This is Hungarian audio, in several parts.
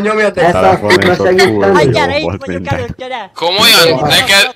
nyomjatok. Ezt a Telefonon kutya is ott segíteni. full. gyere, itt vagyok előtte, ne! Komolyan? Neked,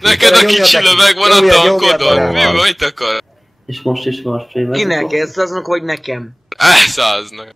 neked a kicsi löveg van a tankodon? Mi mit akar? És most is van streamer. Kinek? Ez aznak vagy nekem? Elszáznak.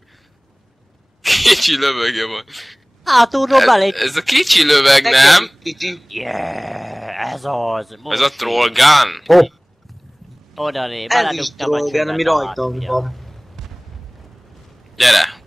Kicsi lövege van. Hátulról belé... Ez, ez a kicsi löveg, nem? Kicsi. Yeah, ez az. Ez most a troll gun? Hopp, Oda Ez is beledugtam a trollgen, ami csövet, rajtam van. Gyere.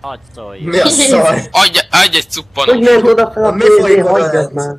Hadd szólj. Mi a szar? Adj, adj egy hogy cuppanot. ment oda fel a Mi folyik ez? már.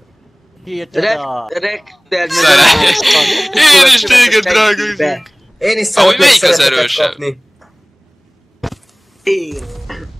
Írtad Rek, a... rek, de Szeret. Én is téged, drága üzünk. Én is szeretnék melyik az erősebb? kapni. Én.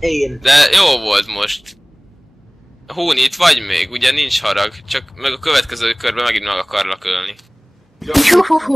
Én. De jó volt most. Hún, itt vagy még, ugye nincs harag, csak meg a következő körben megint meg akarlak ölni.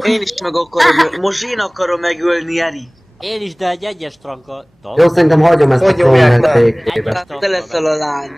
Én is meg akarom, most én akarom megölni Eri. Én is, de egy egyes tranka... Jó, szerintem hagyom ezt a Hogy már? békébe. Hát te leszel a lány.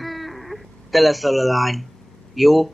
Te leszel a lány. Jó?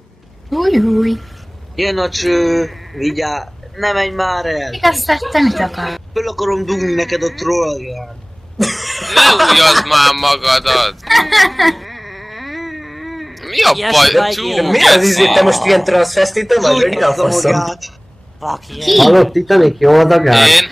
Új, új. Jön a cső, vigyá... Ne menj már el! Igaz tettem, mit akar? Föl akarom dugni neked a trollgán. Ne újazd már magadat! Mi a Yes, baj? Csú. Mi az izé, te most ilyen transvestite vagy? Mi a faszom? Hallott, Titanic, jó az a? Én?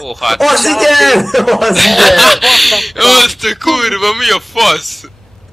Ó, hát. Az igen! Az igen! Azt a kurva, mi a fasz?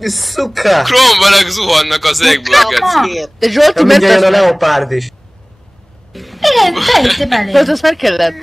Szuka! Krombeleg zuhannak az égből, geci. Miért? De Zsolti, mindjárt jön a leopárd is. Igen, beütte belé. Zsolt, azt már kellett.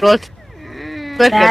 Zsolt.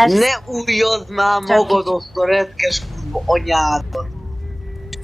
Ne újjad már magad azt a retkes kurva anyádat.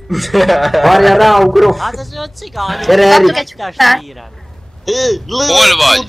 Várjál, ráugrok! Hát ez olyan cigány. Gyere, Erik. Egy Hol vagy?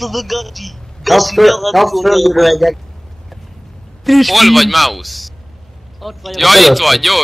Egy Hol vagy, Mouse? Ott vagyok. Ja, itt vagy, jó.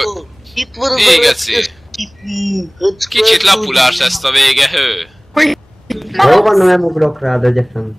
Itt van Kicsit lapulás ezt a vége, hő. Jó van, nem ugrok rád egyetem.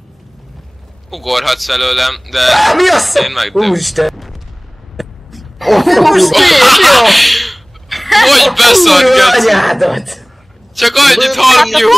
Ugorhatsz felőlem, de Mi a szar? én megdöm. Úristen! Hogy beszart, geci? Csak annyit halljuk!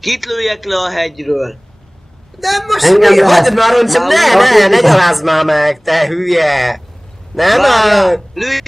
Kit lőjek le a hegyről? De most Engem mi? lehet. Hagyd már roncsom, ne, ne, ne gyalázd már meg, te hülye! Nem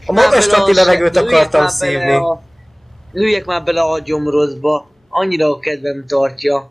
A magas tati levegőt akartam szívni. a- Lőjek már bele a gyomrozba. Annyira a kedvem tartja.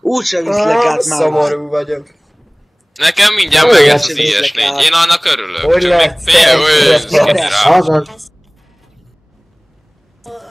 Úgysem viszlek Ah, át már. Szomorú vagyok. Nekem mindjárt meg ez az sem ilyes négy. Én annak örülök. Hogy lehet fél.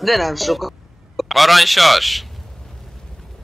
De nem sok. Aranysas?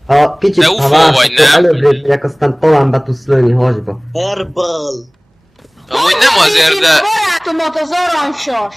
Ha kicsit, De ha UFO vársz, vagy, akkor nem? előbb lépjek, aztán talán be tudsz lőni hasba. Herbal. Amúgy nem azért, de... Barátomat az aranysas.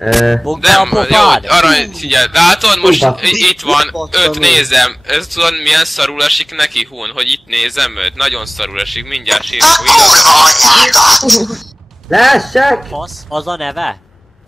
A Nem, jó, arany, figyelj, látod, most itt van, öt nézem, ez tudod milyen szarul esik neki, hun, hogy itt nézem őt, nagyon szarul esik, mindjárt sírok, igaz? Leessek! Fasz, az a neve?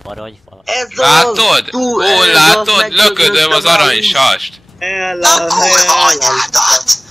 Aranyfa. Ez az! Látod? Az, látod, löködöm az már aranysast. El, el,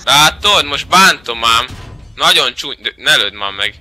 Látod, most bántom ám. Nagyon csúny, ne lőd már meg.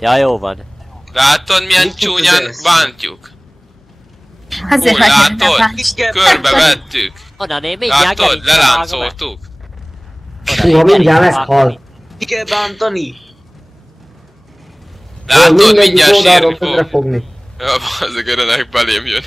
Ja, jó van. Látod, milyen Mit csúnyán tudod bántjuk? Azért vagy látod? Körbe vettük. Oda né, mindjárt Látod, leláncoltuk. Én mindjárt meghal. vágom. Ki kell bántani? Látod, mindjárt sírni fog. Ja, ezek örönek belém jön.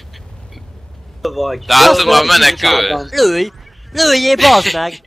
Látod, már menekül. Lőj! Lőjjél, bazd meg!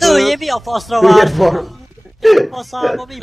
Lőjjél, mi a faszra vár? van. Faszába mi?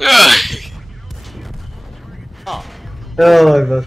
Jaj, basz.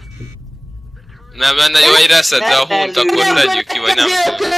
Nem lenne jó egy reszetre a húnt, akkor tegyük ki, vagy nem tudom.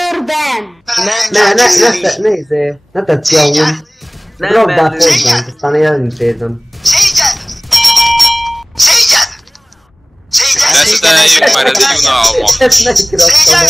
Ne, ne, ne, ne, nézzél. Ne tedd ki a. Nem Rakd át hozzánk, aztán én elintézem. Reszeteljük, mert ez egy unalmas. Ezt nekik raktam el.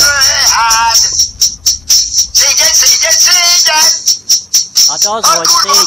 Hát az volt szégyen.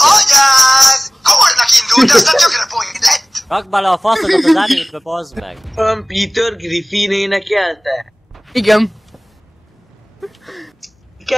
Rakd bele a faszodat az elétbe, bazd meg. Ön Peter Griffin énekelte? Igen.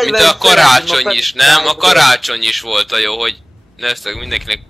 Mint a karácsony is, nem? A karácsony is volt a jó, hogy néztek mindenkinek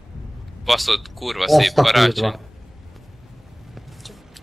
baszott kurva szép Azt a karácsony. kurva.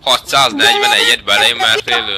641-et belém már félő.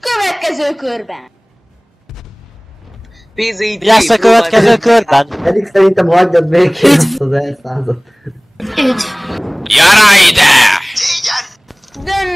Következő körben. PZ Mi lesz a következő körben? Pedig szerintem hagyjad békén azt az elszázat. Üdv. Gyere ide!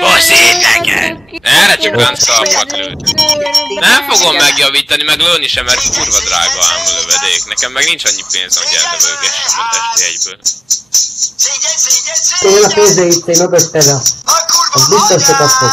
Baszít neked! Erre csak szarpat lőtt. Nem fogom megjavítani, meg lőni sem, mert kurva drága ám a lövedék. Nekem meg nincs annyi pénz, hogy ellövőgessem a testi egyből. Én a pénzé itt, én odaadtam. Az biztos sokat fog.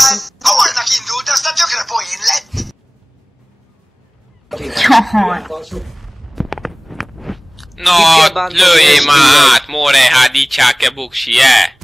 Na, kell bántani lőjél ezt, már figyelj. át, more hadicsák-e buksi-e?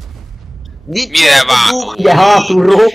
Mire vágom? Ugye hátulról.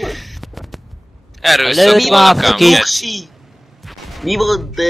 Erőszak Lőd van már nekem, ki. geci. Mi van de?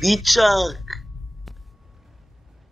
Dicsak?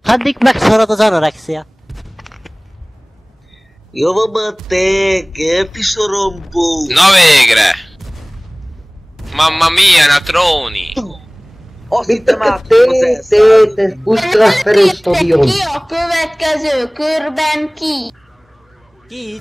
Addig megszorod az anorexia. Jó van már te, kerti sorompó. Na végre! Mamma mia, a tróni! Azt hittem át stadion. Ki a következő körben ki? Ki? Ki?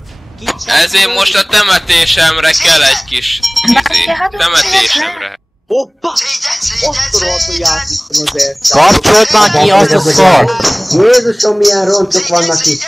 Ezért most a temetésemre kell egy kis izé, temetésemre. Hoppá! Azt a rohadtul játszottam az elszáll. Kapcsold már ki azt a szart! Jézusom, milyen roncsok vannak itt.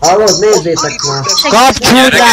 Hallod, nézzétek már.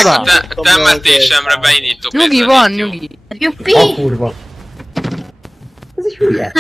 A te temetésemre beindítok Nyugi van, nyugi. Juppi! A kurva. Ez egy hülye.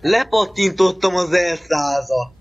Lepattintottam az elszázat.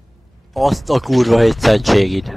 Azt a kurva hétszentségid.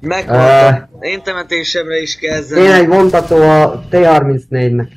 Meghaltam. Én temetésemre is Én kezdem. egy vontató a T34-nek.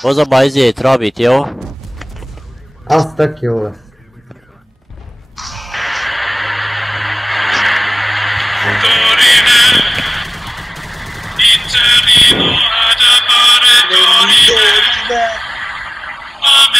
Hozom a izét, Rabit, jó? Az tök jó lesz.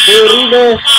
Töride!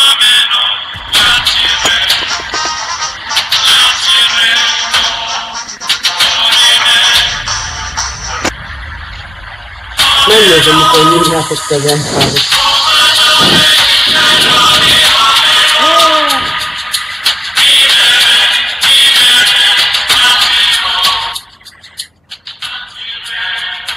Megnézem, mikor nyírjátok te az empádat.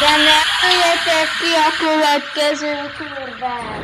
De ne üljetek ki a következő körben!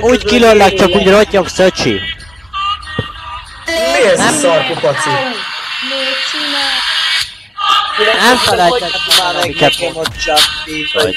Úgy kilöllek, csak úgy rottyog szöcsi. Mi ez a szarkupaci? Nem felejtek már meg nekem a Majd. vagy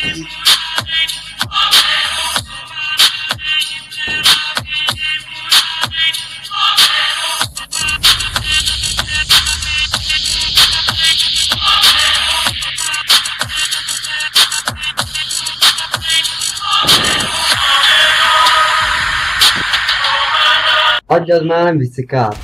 Adja, az már nem viszik át.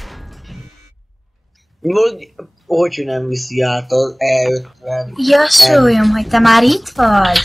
Hogy, hogy nem viszi át az E50. Jaszóljam, hogy te már itt vagy?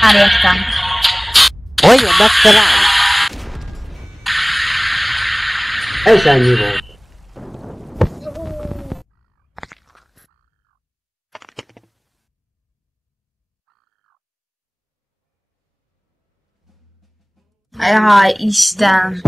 Már értem. Hogy megtalálj? Ez ennyi volt. Jaj, Isten.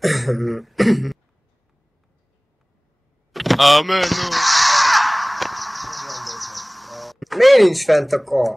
Amen. Miért nincs fent a kar?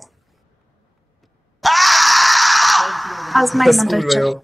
Az jó. csak.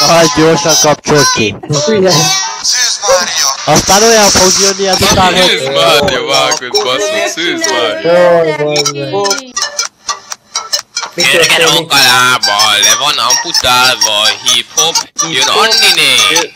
Ah, gyorsan kapcsold ki. Aztán olyan fog jönni ezután, Szűz hogy... Mária, vágod, basszus, szűz Mária. Gyerek a kalába, le van amputálva, hip-hop, jön Anniné.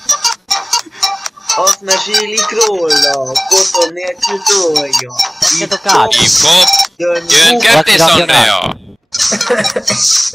Azt mesélik róla, koton nélkül tolja. Gyertek át! Hip-hop, Jön, jön Kertész rakja Andrea.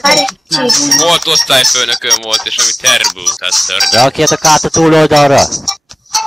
Várj egy kicsit. Volt osztályfőnökön volt, és ami terbú, tehát szörnyű. Rakjátok át a túloldalra!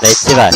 Légy szíves!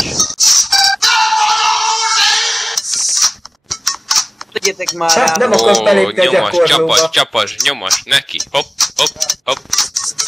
Tegyetek már Hát nem akarsz belépni a gyakorlóba. csapas, csapas, nyomas, neki, hopp, hopp, hopp.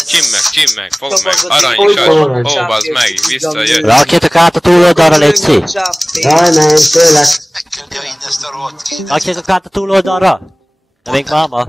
Csimmeg, csimmeg, fogd meg, arany, sas, van? ó, bazd meg, visszajön. Rakjátok át a túloldalra, szí! Jaj, nem, tényleg. Rakjátok át a túloldalra! De még máma?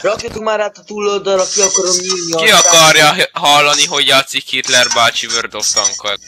Rakjatok már át a túloldalra, ki akarom nyílni Ki a akarja hallani, hogy játszik Hitler bácsi World of Tankat?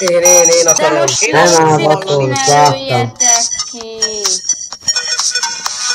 Én, én, én De akarom. most Én Nem nem áll, szívesen akkor ne zártam. üljetek ki.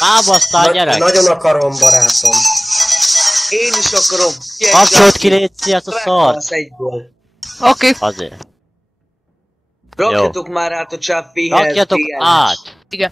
Támasztál, Na- gyerek! Nagyon akarom, barátom. Én is akarom. Gyere, Kapcsolt ki légy ezt a szart! Oké, Azért. Rakjatok már át a csápéhez. Rakjatok át! igen.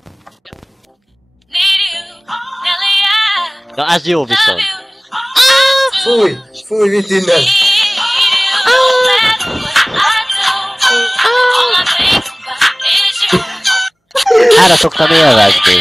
Na ez jó viszont. Fúj, fúj, vidd innen. Erre szoktam élvezni.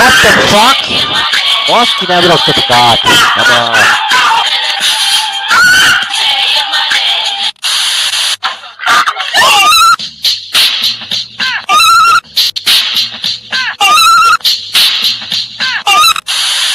What the fuck? Azt ki nem raktatok át. Nem a...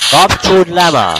Kapcsold le már!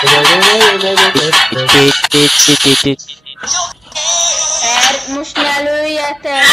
Fújjad már. Most ne lőjetek!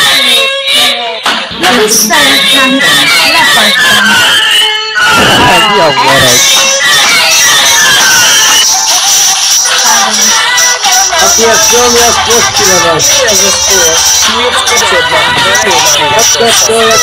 Nem szerintem lefagytam. Mi a gyerek? Aki ezt nyomja, az kocsira van. Mi ez a szó? Kapcsold már. Kapcsolja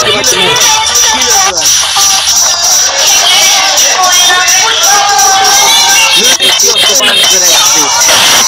ki, meg.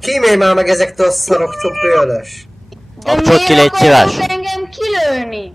Kímélj már meg ezektől a szaroktól bőlös. De Kapcsold ki, légy szíves. engem kilőni?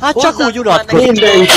Hát csak úgy unatkozik. Mindenki.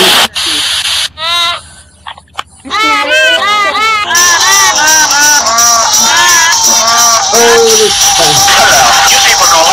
Most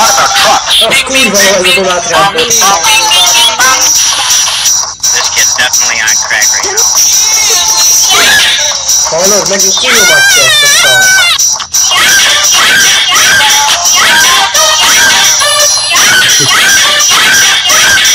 ne lőjetek! Úristen. Az kurva jó ez a Donald Trump. Hallod, megint kinyomatja ezt a szart.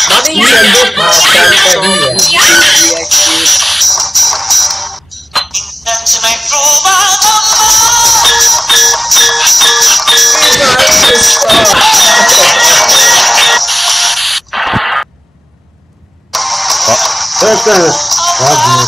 Na nincsen dobhátán, te Köszönöm. Hadd meg.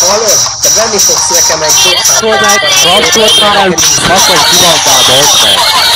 Hallod? Te venni fogsz nekem egy Kapcsold meg, kapcsold már el, faszom ki van bár, bazd meg.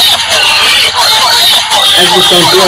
Ez viszont jó.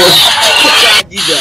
Kukád ide!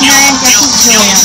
Ne egyet így olyan.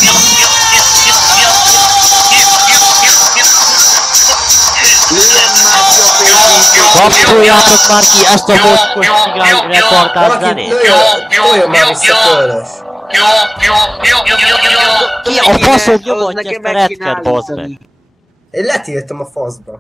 Lőjem már csapézét! Kapcsoljátok már ki ezt a mocskos cigány retardált Valaki zenét. lőjön, toljon már vissza tőlös. Ki A faszom nyomatja ezt a retket, bazd meg. Én letiltom a faszba.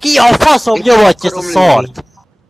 Ki a faszom nyomatja ezt a szart?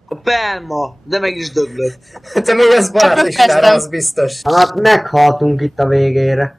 A Pelma, de meg is döglött. Te még ez barátlistára, az biztos. Hát meghaltunk itt a végére.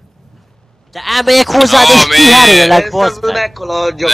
De elmegyek hozzád és kiherélek, Ez bazd meg. Ne. ki.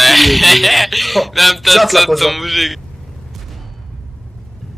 Nem tetszett a muzsik.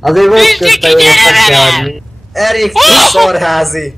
Azért volt közte jó megkárni. Erik, szarházi.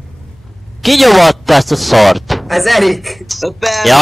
Ki nyomatta ezt a szart? Ez Erik. A Ja.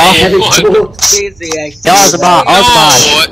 Ja, az már, az már.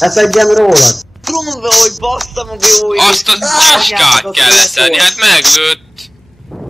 Leszedjem rólad. Kurva, hogy bassza meg jó Azt a taskát kell leszedni, hát meglőtt.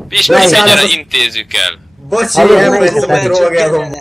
Pisti, Melyik? gyere, intézzük el. Bocsi, vettem a szobában?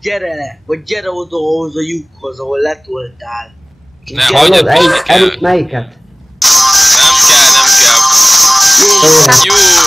Gyere le, vagy gyere oda ahhoz a lyukhoz, ahol letoltál. Ne, hagyjad. Erik melyiket? Júj!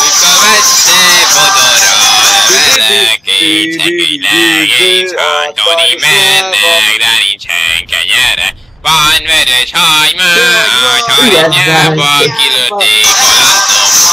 Mikor vettél bodorra, levelek, kétségeileg, és hantoni mennek, de nincsen kenyere. Van vörös hagyma, hagyjába kilőtték a lantom,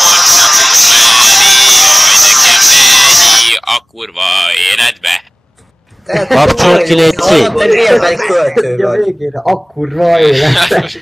Tehát- Kapcsolt ki, légy költő A végére, akkurva élet.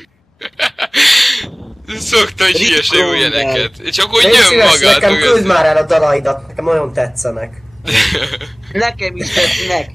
Szokta egy Rick hülyeség ilyeneket. Csak úgy jön magát. nekem küld már el a dalaidat, nekem nagyon tetszenek. Nekem is tetszik.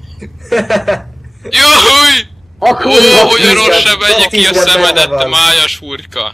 Júj! Ó, Akkurva hogy a rossz se vegye ki a szemedet, te májas hurka.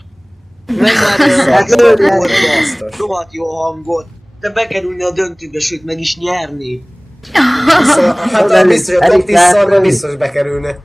Meg már Hát a rohadt jó hangot. Te bekerülni a döntőbe, sőt meg is nyerni. Biztos, hát Erik- biztos, hogy a top Erik 10 szarban látod? biztos bekerülne.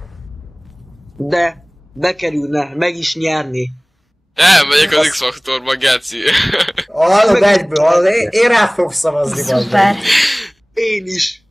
De bekerülne, meg is nyerni. Elmegyek az X-faktorba, geci. Hallod egyből, hallod, én, én rá fogok szavazni, Szuper. Én is.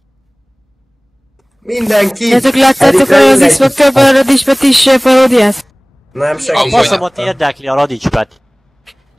Mindenki! Játok, láttátok Erikre az mindegy. X-Factorban a Radicsbet is eh, paródiát? Nem Amúgy- segít. Faszomot érdekli a Radicsbet.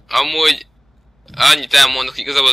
Amúgy annyit elmondok igazából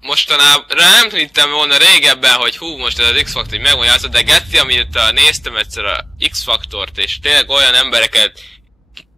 mostanában, nem hittem volna régebben, hogy hú, most ez az X-Factor hogy megvan játszott, de Geci, amit uh, néztem egyszer a X-Faktort, és tényleg olyan embereket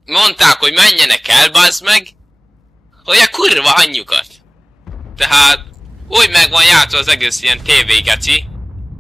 mondták, hogy menjenek el, bazd meg, hogy a kurva anyjukat. Tehát úgy meg van játszva az egész ilyen TV geci,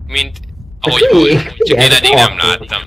mint ahogy volt, csak én eddig nem láttam.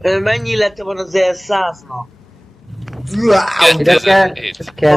Ö, Mennyi lett van az R100-nak? Wow! Kell, 2007. kell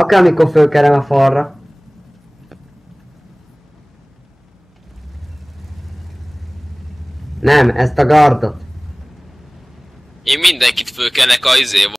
Akármikor fölkerem a falra. Nem, ezt a gardot. Én mindenkit fölkelnek a izé